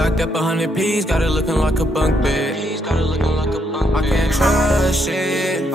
Stacked up a hundred P's, got it looking like a bunk bed. I can't trust shit.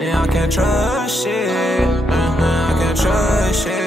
Yeah, I can't trust shit. Uh-huh, I can't trust shit.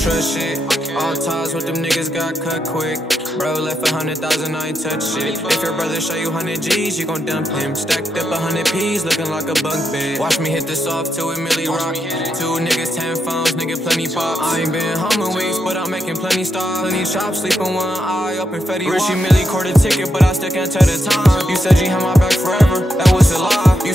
Trust shit. All ties with them niggas got cut quick. Bro left a hundred thousand, I ain't touch shit. If your brother show you hundred G's, you gon' dump him. Stacked up a hundred P's, looking like a bunk bed. Watch me hit this off to a milli rock. Two niggas, ten phones, nigga, plenty pop. I ain't been home in weeks, but I'm making plenty stars. Plenty chops, sleeping one eye up in Fetty Richie Millie court a ticket, but I still can't tell the time. You said you had my back forever, that was a lie. You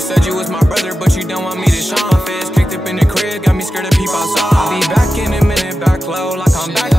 said you was my brother, but you don't want me to shine. Feds kicked up in the crib, got me scared to peep outside. I'll be back minute, like I'm back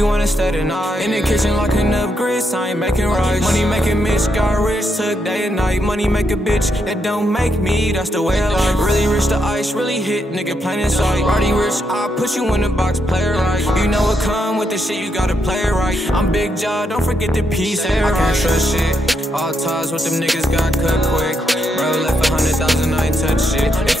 wanna stay the night. In the kitchen locking up grits, I ain't making rice. Money making Mitch got rich, took day and night. Money make a bitch that don't make me, that's the way I like. Really rich the ice, really hit, nigga plain in sight. Already rich, I put you in the box, play it right. You know what come with the shit, you gotta play it right. I'm big jaw, don't forget the piece, I can't trust shit. All ties with them niggas got cut quick. Bro left a hundred thousand, I ain't touch shit. If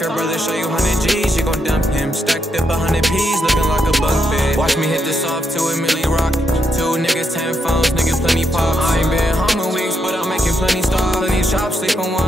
your brother show you hundred G's, you gon' dump him. Stacked up a hundred P's, looking like a bunk bed. Watch me hit this off to a milli rock. Two niggas, ten phones, niggas plenty pop. I ain't been home in weeks, but I'm making plenty stars. Plenty chops, sleeping one